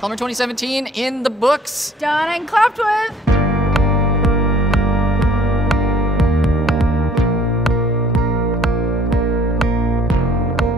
Polymer 2017 in the books. Done and clapped with.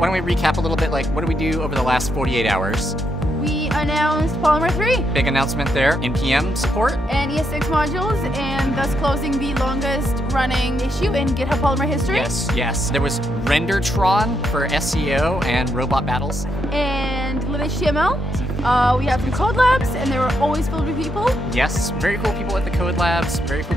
Why don't we recap a little bit, like, what did we do over the last 48 hours? We announced Polymer 3 Big announcement there, NPM support. and ES6 modules, and thus closing the longest running issue in GitHub Polymer history. Yes, yes. There was RenderTron for SEO and robot battles. And lit-html. Uh, we have some code labs, and they were always filled with people. Yes, very cool people at the Code Labs, very cool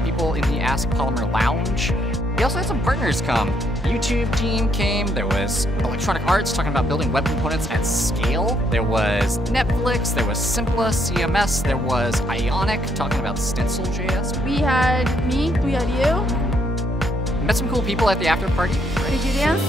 people in the Ask Polymer Lounge. We also had some partners come. YouTube team came. There was Electronic Arts talking about building web components at scale. There was Netflix. There was Simpla CMS. There was Ionic talking about Stencil.js. We had me, we had you. Met some cool people at the after party Did you dance?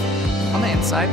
on the inside.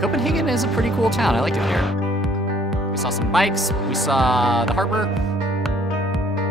Copenhagen is a pretty cool town. I liked it here. We saw some bikes. We saw the harbor.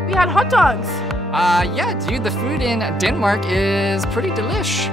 We had hot dogs. Uh, yeah, dude, the food in Denmark is pretty delish.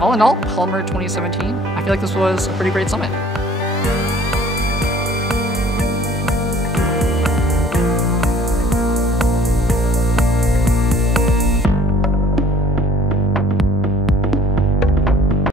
All in all, Polymer 2017, I feel like this was a pretty great summit.